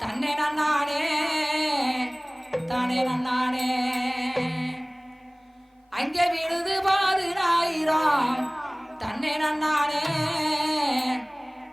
தன்னை நன்னானே தானே நன்னானே. அங்கே விழுது பாது நாயிரம் தன்னை நன்னானே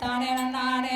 தானே நன்னானே.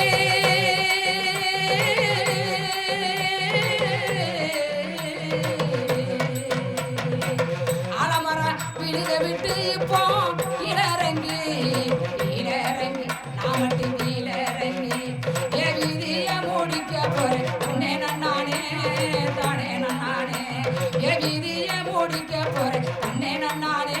முடிக்க போறேன் தன்னே நன்னானே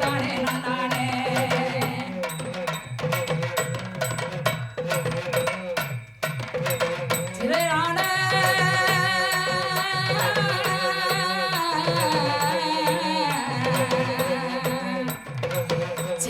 தானே நன்னானே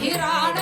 சீரான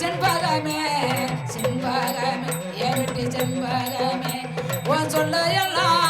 செண்பகமே செண்பகமே ஏவிட்டு செண்பகமே. உன் சொல்ல எல்லாம்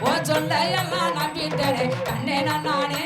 உன் சொல்ல எல்லாம் நம்பிட்டே கண்ணே நானே.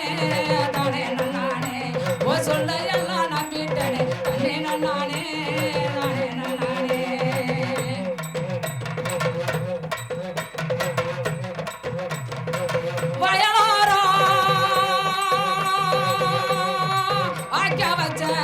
acaba já.